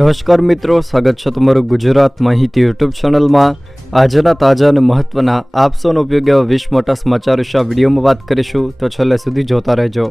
નમસ્કાર મિત્રો, સ્વાગત છે તમારું ગુજરાત માહિતી યુટ્યુબ ચેનલમાં. આજના તાજા અને મહત્વના આપસોનો ઉપયોગ એવા વીસ મોટા સમાચાર વિશે વિડીયોમાં વાત કરીશું. તો છેલ્લે સુધી જોતા રહેજો.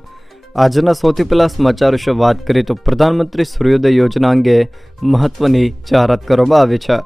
આજના સૌથી પહેલાં સમાચાર વિશે વાત કરીએ તો પ્રધાનમંત્રી સૂર્યોદય યોજના અંગે મહત્વની જાહેરાત કરવામાં આવી છે.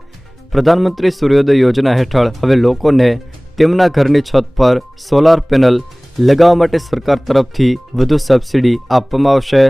પ્રધાનમંત્રી સૂર્યોદય યોજના હેઠળ હવે લોકોને તેમના ઘરની છત પર સોલાર પેનલ લગાવવા માટે સરકાર તરફથી વધુ સબસિડી આપવામાં આવશે.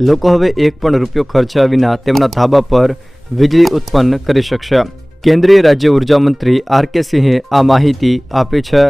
લોકો હવે એક પણ રૂપિયો ખર્ચ્યા વિના તેમના ધાબા પર વીજળી ઉત્પન્ન કરી શકશે. કેન્દ્રીય રાજ્ય ઊર્જા મંત્રી આર કે સિંહે આ માહિતી આપી છે.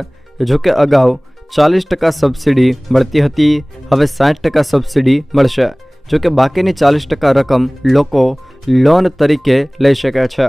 જોકે અગાઉ ચાલીસ ટકા સબસિડી મળતી હતી, હવે સાઠ ટકા સબસિડી મળશે. જોકે બાકીની ચાલીસ ટકા રકમ લોકો લોન તરીકે લઈ શકે છે.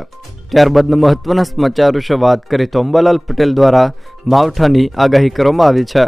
ત્યારબાદના મહત્વના સમાચાર વિશે વાત કરીએ તો અંબાલાલ પટેલ દ્વારા માવઠાની આગાહી કરવામાં આવી છે.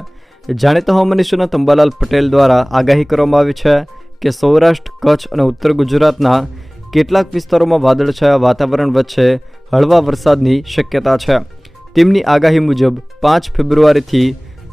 જાણીતા હોમ નિષ્ણાત અંબાલાલ પટેલ દ્વારા આગાહી કરવામાં આવી છે. કે સૌરાષ્ટ્ર, કચ્છ અને ઉત્તર ગુજરાતના કેટલાક વિસ્તારોમાં વાદળછાયા વાતાવરણ વચ્ચે હળવા વરસાદની શક્યતા છે. તેમની આગાહી મુજબ, પાંચ ફેબ્રુઆરીથી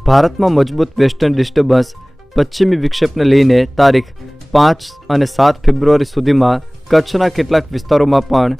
ભારતમાં મજબૂત વેસ્ટર્ન ડિસ્ટર્બન્સ પશ્ચિમી વિક્ષેપને લઈને તારીખ પાંચ અને સાત ફેબ્રુઆરી સુધીમાં કચ્છના કેટલાક વિસ્તારોમાં પણ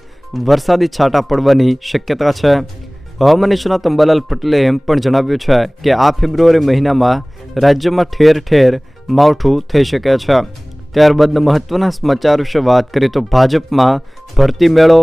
વરસાદી છાંટા પડવાની શક્યતા છે. હવામાન નિષ્ણાત અંબાલાલ પટેલે એમ પણ જણાવ્યું છે કે આ ફેબ્રુઆરી મહિનામાં રાજ્યમાં ઠેર ઠેર માવઠું થઈ શકે છે. ત્યારબાદના મહત્વના સમાચાર વિશે વાત કરીએ તો ભાજપમાં ભરતી મેળો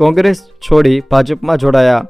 કોંગ્રેસ છોડી ભાજપમાં જોડાયા.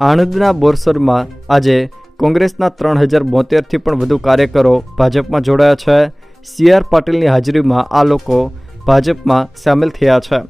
આણંદના બોરસરમાં આજે કોંગ્રેસના ત્રણ હજાર બોતેરથી પણ વધુ કાર્યકરો ભાજપમાં જોડાયા છે. સી આર પાટીલની હાજરીમાં આ લોકો ભાજપમાં સામેલ થયા છે.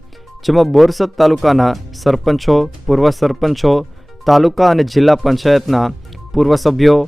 જેમાં બોરસદ તાલુકાના સરપંચો, પૂર્વ સરપંચો, તાલુકા અને જિલ્લા પંચાયતના પૂર્વ સભ્યો,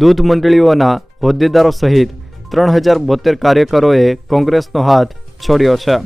દૂધ મંડળીઓના હોદ્દેદારો સહિત ત્રણ હજાર બોતેર કાર્યકરોએ કોંગ્રેસનો હાથ છોડ્યો છે.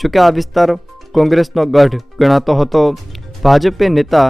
જોકે આ વિસ્તાર કોંગ્રેસનો ગઢ ગણાતો હતો. ભાજપે નેતા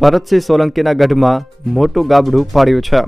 ભરતસિંહ સોલંકીના ગઢમાં મોટું ગાબડું પાડ્યું છે.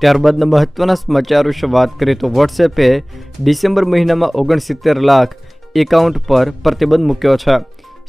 ત્યારબાદના મહત્વના સમાચાર વિશે વાત કરીએ તો વોટ્સએપે ડિસેમ્બર મહિનામાં ઓગણસિત્તેર લાખ એકાઉન્ટ પર પ્રતિબંધ મૂક્યો છે.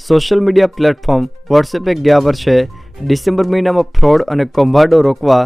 સોશિયલ મીડિયા પ્લેટફોર્મ વોટ્સએપે ગયા વર્ષે ડિસેમ્બર મહિનામાં ફ્રોડ અને કૌભાંડો રોકવા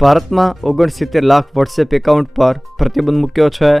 ભારતમાં ઓગણસિત્તેર લાખ વોટ્સએપ એકાઉન્ટ પર પ્રતિબંધ મૂક્યો છે.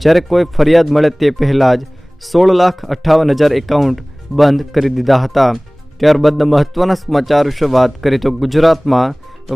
જ્યારે કોઈ ફરિયાદ મળે તે પહેલાં જ સોળ લાખ અઠ્ઠાવન હજાર એકાઉન્ટ બંધ કરી દીધા હતા. ત્યારબાદના મહત્ત્વના સમાચાર વિશે વાત કરીએ તો ગુજરાતમાં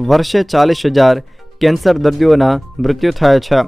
વર્ષે ચાલીસ હજાર કેન્સર દર્દીઓના મૃત્યુ થયા છે.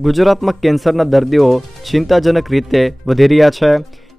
ગુજરાતમાં કેન્સરના દર્દીઓ ચિંતાજનક રીતે વધી રહ્યા છે.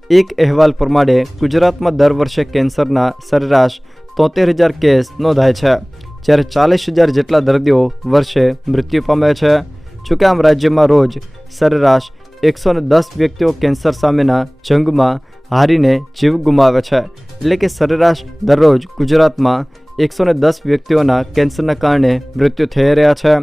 એક અહેવાલ પ્રમાણે ગુજરાતમાં દર વર્ષે કેન્સરના સરેરાશ તોતેર હજાર કેસ નોંધાય છે. જ્યારે ચાલીસ હજાર જેટલા દર્દીઓ વર્ષે મૃત્યુ પામે છે. જોકે આમ રાજ્યમાં રોજ સરેરાશ એકસો દસ વ્યક્તિઓ કેન્સર સામેના જંગમાં હારીને જીવ ગુમાવે છે. એટલે કે સરેરાશ દરરોજ ગુજરાતમાં એકસો દસ વ્યક્તિઓના કેન્સરના કારણે મૃત્યુ થઈ રહ્યા છે.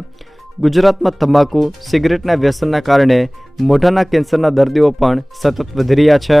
ગુજરાતમાં તમાકુ, સિગરેટના વ્યસનના કારણે મોઢાના કેન્સરના દર્દીઓ પણ સતત વધી રહ્યા છે.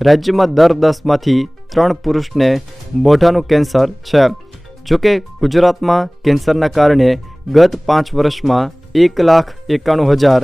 રાજ્યમાં દર દસમાંથી ત્રણ પુરુષને મોઢાનું કેન્સર છે. જોકે ગુજરાતમાં કેન્સરના કારણે ગત પાંચ વર્ષમાં એક લાખ એકાણું હજાર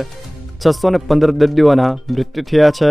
છસો ને પંદર દર્દીઓના મૃત્યુ થયા છે,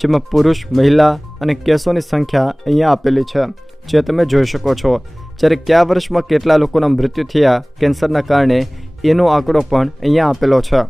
જેમાં પુરુષ, મહિલા અને કેસોની સંખ્યા અહીંયા આપેલી છે, જે તમે જોઈ શકો છો. જ્યારે કયા વર્ષમાં કેટલા લોકોના મૃત્યુ થયા કેન્સરના કારણે એનો આંકડો પણ અહીંયા આપેલો છે.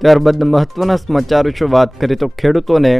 ત્યારબાદ મહત્ત્વના સમાચાર વિશે વાત કરીએ તો ખેડૂતોને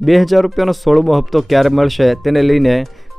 બે હજાર રૂપિયાનો સોળમો હપ્તો ક્યારે મળશે તેને લઈને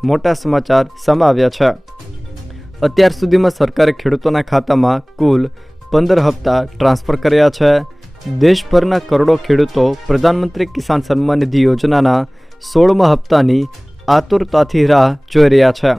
મોટા સમાચાર સમાવ્યા છે. અત્યાર સુધીમાં સરકારે ખેડૂતોના ખાતામાં કુલ પંદર હપ્તા ટ્રાન્સફર કર્યા છે. દેશભરના કરોડો ખેડૂતો પ્રધાનમંત્રી કિસાન સન્માન નિધિ યોજનાના સોળમા હપ્તાની આતુરતાથી રાહ જોઈ રહ્યા છે.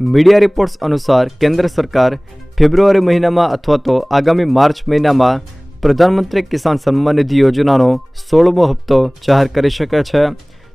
મીડિયા રિપોર્ટ્સ અનુસાર કેન્દ્ર સરકાર ફેબ્રુઆરી મહિનામાં અથવા તો આગામી માર્ચ મહિનામાં પ્રધાનમંત્રી કિસાન સન્માન નિધિ યોજનાનો સોળમો હપ્તો જાહેર કરી શકે છે.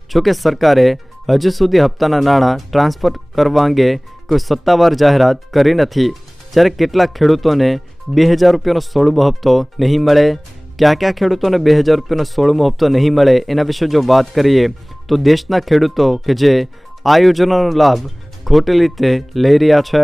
જોકે સરકારે હજુ સુધી હપ્તાના નાણાં ટ્રાન્સફર કરવા અંગે કોઈ સત્તાવાર જાહેરાત કરી નથી. જ્યારે કેટલાક ખેડૂતોને બે હજાર રૂપિયાનો સોળમો હપ્તો નહીં મળે, કયા કયા ખેડૂતોને બે હજાર રૂપિયાનો સોળમો હપ્તો નહીં મળે એના વિશે જો વાત કરીએ, તો દેશના ખેડૂતો કે જે આ યોજનાનો લાભ ખોટી રીતે લઈ રહ્યા છે.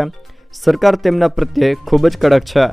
સરકાર તેમના પ્રત્યે ખૂબ જ કડક છે.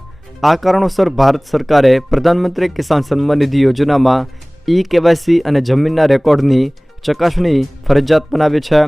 આ કારણોસર ભારત સરકારે પ્રધાનમંત્રી કિસાન સન્માન નિધિ યોજનામાં ઈ કેવાયસી અને જમીનના રેકોર્ડની ચકાસણી ફરજિયાત બનાવી છે.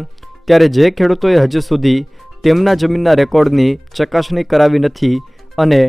ત્યારે જે ખેડૂતોએ હજુ સુધી તેમના જમીનના રેકોર્ડની ચકાસણી કરાવી નથી અને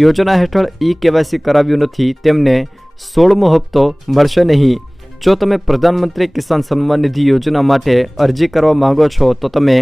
યોજના હેઠળ ઈ કેવાયસી કરાવ્યું નથી, તેમને સોળમો હપ્તો મળશે નહીં. જો તમે પ્રધાનમંત્રી કિસાન સન્માન નિધિ યોજના માટે અરજી કરવા માંગો છો, તો તમે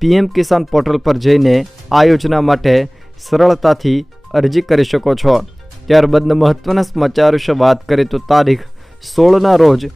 પીએમ કિસાન પોર્ટલ પર જઈને આ યોજના માટે સરળતાથી અરજી કરી શકો છો. ત્યારબાદના મહત્ત્વના સમાચાર વિશે વાત કરીએ તો તારીખ સોળના રોજ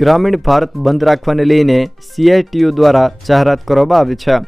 ગ્રામીણ ભારત બંધ રાખવાને લઈને સીઆઈટીયુ દ્વારા જાહેરાત કરવામાં આવી છે.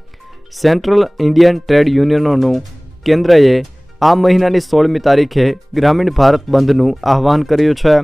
સેન્ટ્રલ ઇન્ડિયન ટ્રેડ યુનિયનોનું કેન્દ્રએ આ મહિનાની સોળમી તારીખે ગ્રામીણ ભારત બંધનું આહવાન કર્યું છે.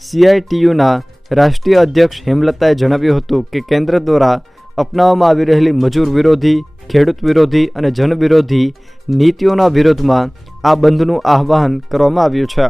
સીઆઈટીયુના રાષ્ટ્રીય અધ્યક્ષ હેમલતાએ જણાવ્યું હતું કે કેન્દ્ર દ્વારા અપનાવવામાં આવી રહેલી મજૂર વિરોધી, ખેડૂત વિરોધી અને જનવિરોધી નીતિઓના વિરોધમાં આ બંધનું આહ્વાન કરવામાં આવ્યું છે.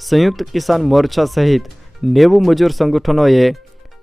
સંયુક્ત કિસાન મોરચા સહિત નેવું મજૂર સંગઠનોએ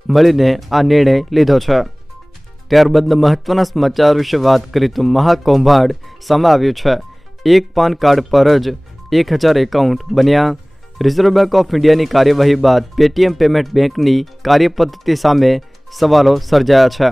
મળીને આ નિર્ણય લીધો છે. ત્યારબાદના મહત્ત્વના સમાચાર વિશે વાત કરીએ તો મહાકૌભાંડ સમાવ્યું છે. એક પાન કાર્ડ પર જ એક હજાર એકાઉન્ટ બન્યા. રિઝર્વ બેંક ઓફ ઇન્ડિયાની કાર્યવાહી બાદ પેટીએમ પેમેન્ટ બેંકની કાર્યપદ્ધતિ સામે સવાલો સર્જાયા છે.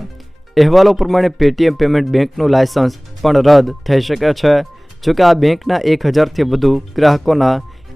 અહેવાલો પ્રમાણે પેટીએમ પેમેન્ટ બેંકનું લાયસન્સ પણ રદ થઈ શકે છે. જોકે આ બેંકના એક હજારથી વધુ ગ્રાહકોના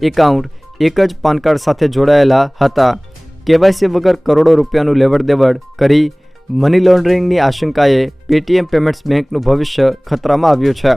એકાઉન્ટ એક જ પાન કાર્ડ સાથે જોડાયેલા હતા. કેવાયસી વગર કરોડો રૂપિયાનું લેવડ દેવડ કરી મની લોન્ડરિંગની આશંકાએ પેટીએમ પેમેન્ટ્સ બેંકનું ભવિષ્ય ખતરામાં આવ્યું છે.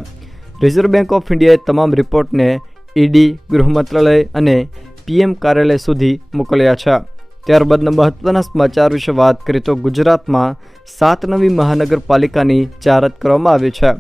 રિઝર્વ બેંક ઓફ ઇન્ડિયાએ તમામ રિપોર્ટને ઈડી ગૃહ મંત્રાલય અને પીએમ કાર્યાલય સુધી મોકલ્યા છે. ત્યારબાદના મહત્ત્વના સમાચાર વિશે વાત કરીએ તો ગુજરાતમાં સાત નવી મહાનગરપાલિકાની જાહેરાત કરવામાં આવી છે.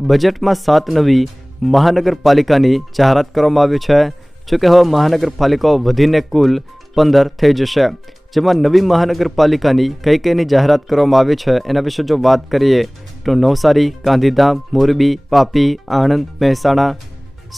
બજેટમાં સાત નવી મહાનગરપાલિકાની જાહેરાત કરવામાં આવી છે. જોકે હવે મહાનગરપાલિકાઓ વધીને કુલ પંદર થઈ જશે. જેમાં નવી મહાનગરપાલિકાની કઈ કઈની જાહેરાત કરવામાં આવી છે એના વિશે જો વાત કરીએ, તો નવસારી, ગાંધીધામ, મોરબી, પાપી, આણંદ, મહેસાણા,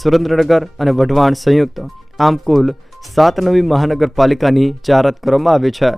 સુરેન્દ્રનગર અને વઢવાણ સંયુક્ત આમ કુલ સાત નવી મહાનગરપાલિકાની જાહેરાત કરવામાં આવી છે.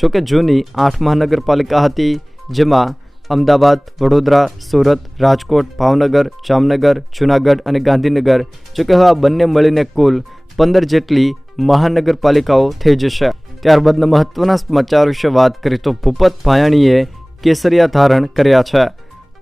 જોકે જૂની આઠ મહાનગરપાલિકા હતી, જેમાં અમદાવાદ, વડોદરા, સુરત, રાજકોટ, ભાવનગર, જામનગર, જૂનાગઢ અને ગાંધીનગર, જોકે હવે આ બંને મળીને કુલ પંદર જેટલી મહાનગરપાલિકાઓ થઈ જશે. ત્યારબાદના મહત્ત્વના સમાચાર વિશે વાત કરીએ તો ભૂપત ભાયાણીએ કેસરિયા ધારણ કર્યા છે.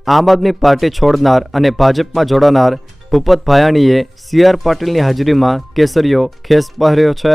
આમ આદમી પાર્ટી છોડનાર અને ભાજપમાં જોડાનાર ભૂપત ભાયાણીએ સી આર પાટીલની હાજરીમાં કેસરીયો ખેસ પહેર્યો છે.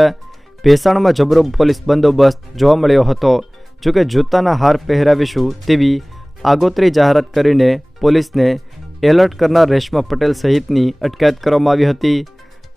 ભેસાણમાં જબરો પોલીસ બંદોબસ્ત જોવા મળ્યો હતો. જોકે જૂતાના હાર પહેરાવીશું તેવી આગોતરી જાહેરાત કરીને પોલીસને એલર્ટ કરનાર રેશમા પટેલ સહિતની અટકાયત કરવામાં આવી હતી.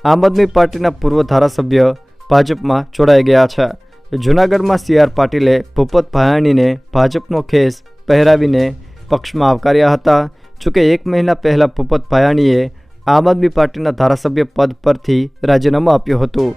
આમ આદમી પાર્ટીના પૂર્વ ધારાસભ્ય ભાજપમાં જોડાઈ ગયા છે. જૂનાગઢમાં સી આર પાટીલે ભૂપત ભાયાણીને ભાજપનો ખેસ પહેરાવીને પક્ષમાં આવકાર્યા હતા. જોકે એક મહિના પહેલાં ભૂપત ભાયાણીએ આમ આદમી પાર્ટીના ધારાસભ્ય પદ પરથી રાજીનામું આપ્યું હતું.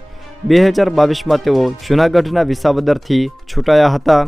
બે હજાર બાવીસમાં તેઓ જૂનાગઢના વિસાવદરથી છૂટાયા હતા.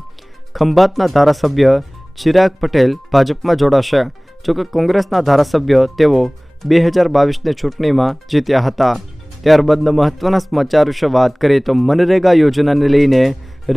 ખંભાતના ધારાસભ્ય ચિરાગ પટેલ ભાજપમાં જોડાશે. જોકે કોંગ્રેસના ધારાસભ્ય તેઓ બે હજાર બાવીસની ચૂંટણીમાં જીત્યા હતા. ત્યારબાદના મહત્ત્વના સમાચાર વિશે વાત કરીએ તો મનરેગા યોજનાને લઈને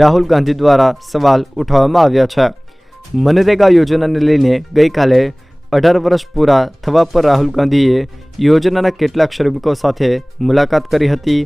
રાહુલ ગાંધી દ્વારા સવાલ ઉઠાવવામાં આવ્યા છે. મનરેગા યોજનાને લઈને ગઈકાલે અઢાર વર્ષ પૂરા થવા પર રાહુલ ગાંધીએ યોજનાના કેટલાક શ્રમિકો સાથે મુલાકાત કરી હતી.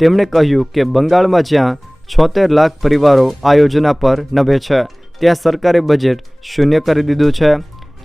તેમણે કહ્યું કે બંગાળમાં જ્યાં છોતેર લાખ પરિવારો આ યોજના પર નભે છે, ત્યાં સરકારે બજેટ શૂન્ય કરી દીધું છે.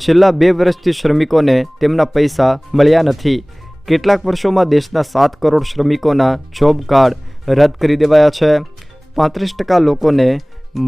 છેલ્લા બે વર્ષથી શ્રમિકોને તેમના પૈસા મળ્યા નથી. કેટલાક વર્ષોમાં દેશના સાત કરોડ શ્રમિકોના જોબ કાર્ડ રદ કરી દેવાયા છે. પાંત્રીસ ટકા લોકોને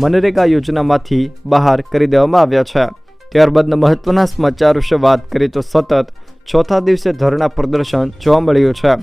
મનરેગા યોજનામાંથી બહાર કરી દેવામાં આવ્યા છે. ત્યારબાદના મહત્ત્વના સમાચાર વિશે વાત કરીએ તો સતત ચોથા દિવસે ધરણા પ્રદર્શન જોવા મળ્યું છે.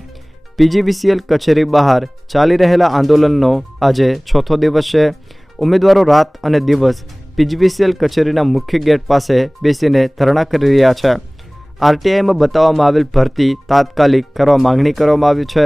પીજીવીસીએલ કચેરી બહાર ચાલી રહેલા આંદોલનનો આજે ચોથો દિવસ છે. ઉમેદવારો રાત અને દિવસ પીજીવીસીએલ કચેરીના મુખ્ય ગેટ પાસે બેસીને ધરણા કરી રહ્યા છે. આરટીઆઈમાં બતાવવામાં આવેલ ભરતી તાત્કાલિક કરવા માંગણી કરવામાં આવી છે.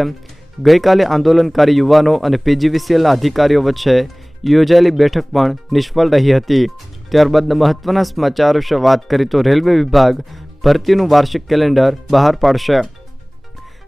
ગઈકાલે આંદોલનકારી યુવાનો અને પીજીવીસીએલના અધિકારીઓ વચ્ચે યોજાયેલી બેઠક પણ નિષ્ફળ રહી હતી. ત્યારબાદના મહત્ત્વના સમાચાર વિશે વાત કરી તો રેલવે વિભાગ ભરતીનું વાર્ષિક કેલેન્ડર બહાર પાડશે.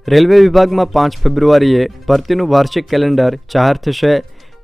રેલવે વિભાગમાં પાંચ ફેબ્રુઆરીએ ભરતીનું વાર્ષિક કેલેન્ડર જાહેર થશે.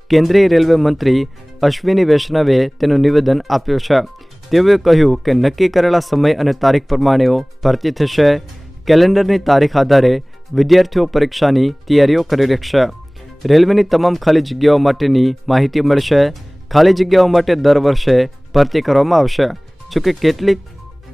કેન્દ્રીય રેલવે મંત્રી અશ્વિની વૈષ્ણવે તેનું નિવેદન આપ્યું છે. તેઓએ કહ્યું કે નક્કી કરેલા સમય અને તારીખ પ્રમાણેઓ ભરતી થશે. કેલેન્ડરની તારીખ આધારે વિદ્યાર્થીઓ પરીક્ષાની તૈયારીઓ કરી રહેશે. રેલવેની તમામ ખાલી જગ્યાઓ માટેની માહિતી મળશે. ખાલી જગ્યાઓ માટે દર વર્ષે ભરતી કરવામાં આવશે. જોકે કેટલીક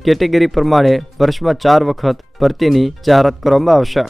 કેટેગરી પ્રમાણે વર્ષમાં ચાર વખત ભરતીની જાહેરાત કરવામાં આવશે.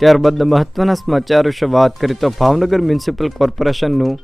ત્યારબાદ મહત્ત્વના સમાચાર વિશે વાત કરી તો ભાવનગર મ્યુનિસિપલ કોર્પોરેશનનું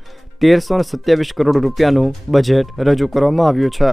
તેરસો સત્યાવીસ કરોડ રૂપિયાનું બજેટ રજૂ કરવામાં આવ્યું છે.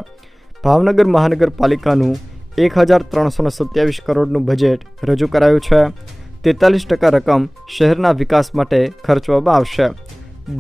ભાવનગર મહાનગરપાલિકાનું એક હજાર ત્રણસોને સત્યાવીસ કરોડનું બજેટ રજૂ કરાયું છે. તેતાલીસ ટકા રકમ શહેરના વિકાસ માટે ખર્ચવામાં આવશે.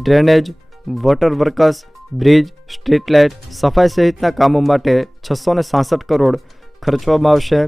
Drainage, water workers, bridge street light સફાઈ સહિતના કામો માટે છસો સાસઠ કરોડ ખર્ચવામાં આવશે.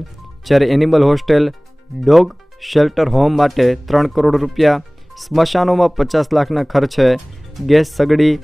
જ્યારે animal hostel, dog shelter home માટે ત્રણ કરોડ રૂપિયા, સ્મશાનોમાં પચાસ લાખના ખર્ચે ગેસ સગડી,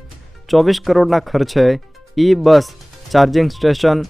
ચોવીસ કરોડના ખર્ચે ઈ બસ ચાર્જિંગ સ્ટેશન,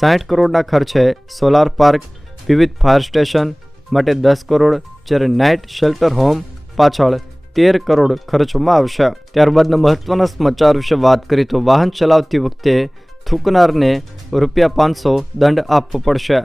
સાઠ કરોડના ખર્ચે સોલાર પાર્ક, વિવિધ ફાયર સ્ટેશન માટે દસ કરોડ જ્યારે નાઇટ શેલ્ટર હોમ પાછળ તેર કરોડ ખર્ચવામાં આવશે. ત્યારબાદના મહત્ત્વના સમાચાર વિશે વાત કરીએ તો વાહન ચલાવતી વખતે થૂકનારને રૂપિયા પાંચસો દંડ આપવો પડશે.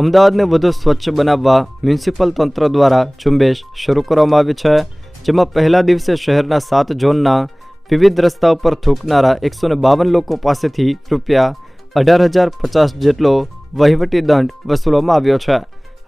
અમદાવાદને વધુ સ્વચ્છ બનાવવા મ્યુનિસિપલ તંત્ર દ્વારા ઝુંબેશ શરૂ કરવામાં આવી છે, જેમાં પહેલા દિવસે શહેરના સાત ઝોનના વિવિધ રસ્તાઓ પર થૂકનારા એકસો બાવન લોકો પાસેથી રૂપિયા અઢાર હજાર પચાસ જેટલો વહીવટી દંડ વસૂલવામાં આવ્યો છે.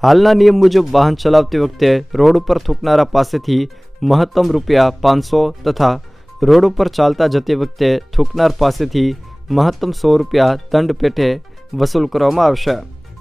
હાલના નિયમ મુજબ વાહન ચલાવતી વખતે રોડ ઉપર થૂકનારા પાસેથી મહત્તમ રૂપિયા પાંચસો તથા રોડ ઉપર ચાલતા જતી વખતે થૂકનાર પાસેથી મહત્તમ સો રૂપિયા દંડ પેટે વસૂલ કરવામાં આવશે.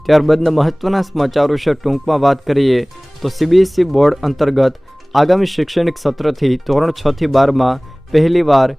ત્યારબાદના મહત્ત્વના સમાચારો વિશે ટૂંકમાં વાત કરીએ તો સીબીએસઈ બોર્ડ અંતર્ગત આગામી શૈક્ષણિક સત્રથી ધોરણ છથી બારમાં પહેલીવાર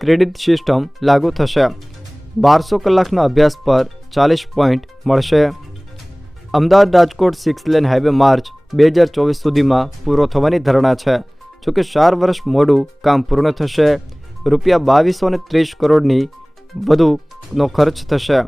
ક્રેડિટ સિસ્ટમ લાગુ થશે. બારસો કલાકના અભ્યાસ પર ચાલીસ પોઈન્ટ મળશે. Ahmedabad Rajkot six lane highway March બે હજાર ચોવીસ સુધીમાં પૂરો થવાની ધારણા છે. જોકે ચાર વર્ષ મોડું કામ પૂર્ણ થશે. રૂપિયા બાવીસો ને ત્રીસ કરોડની વધુનો ખર્ચ થશે.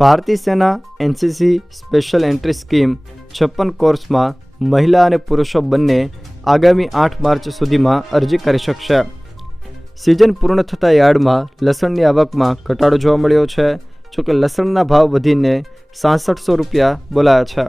ભારતીય સેના એનસીસી સ્પેશિયલ એન્ટ્રી સ્કીમ છપ્પન કોર્સમાં મહિલા અને પુરુષો બંને આગામી આઠ માર્ચ સુધીમાં અરજી કરી શકશે. સિઝન પૂર્ણ થતાં યાર્ડમાં લસણની આવકમાં ઘટાડો જોવા મળ્યો છે જોકે લસણના ભાવ વધીને સાસઠસો રૂપિયા બોલાયા છે.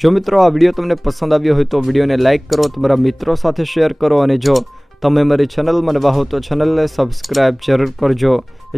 જો મિત્રો આ વીડિયો તમને પસંદ આવ્યો હોય તો વિડીયોને લાઇક કરો, તમારા મિત્રો સાથે શેર કરો અને જો તમે મારી ચેનલમાં નવા હો તો ચેનલને સબસ્ક્રાઈબ જરૂર કરજો,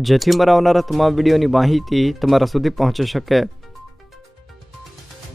જેથી મારા આવનારા તમામ વિડીયોની માહિતી તમારા સુધી પહોંચી શકે.